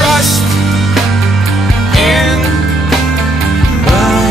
trust in my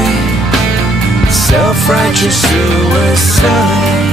self-righteous suicide.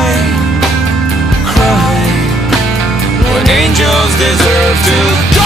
I cry when angels deserve to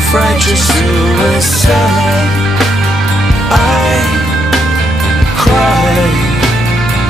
self-righteous suicide. I cry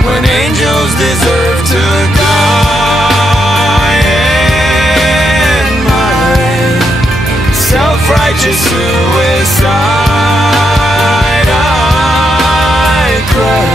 when angels deserve to die. And my self-righteous suicide I cry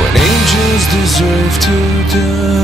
when angels deserve to die.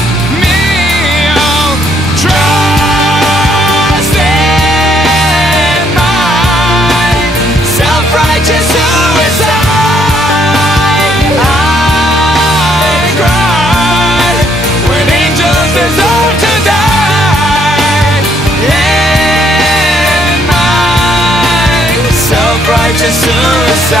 to suicide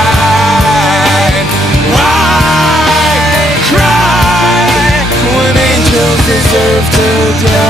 Why cry when angels deserve to die?